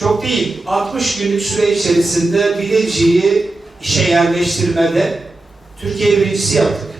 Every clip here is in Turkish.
çok değil 60 günlük süre içerisinde Bilecik'i işe yerleştirmede Türkiye birincisi yaptık.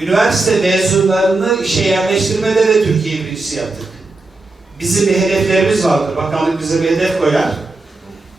Üniversite mezunlarını işe yerleştirmede de Türkiye birincisi yaptık. Bizim bir hedeflerimiz vardır. Bakanlık bize bir hedef koyar.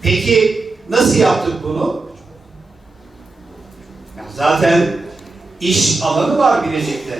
Peki nasıl yaptık bunu? Ya zaten iş alanı var Bilecik'te.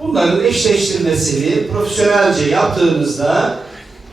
Bunların eşleştirmesini profesyonelce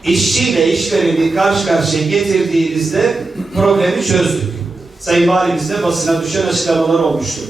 yaptığınızda işçiyle işvereni karşı karşıya getirdiğinizde problemi çözdük. Sayın Valimiz de basına düşen açıklamalar olmuştu.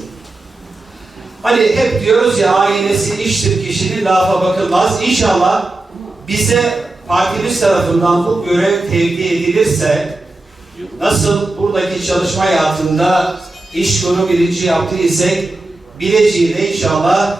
Hani hep diyoruz ya ailesi iştir kişinin lafa bakılmaz. İnşallah bize partimiz tarafından bu görev tevdi edilirse nasıl buradaki çalışma hayatında iş konu birinci yaptı isek Bilecik'i de inşallah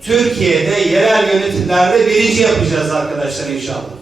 Türkiye'de yerel yönetimlerde birinci yapacağız arkadaşlar inşallah.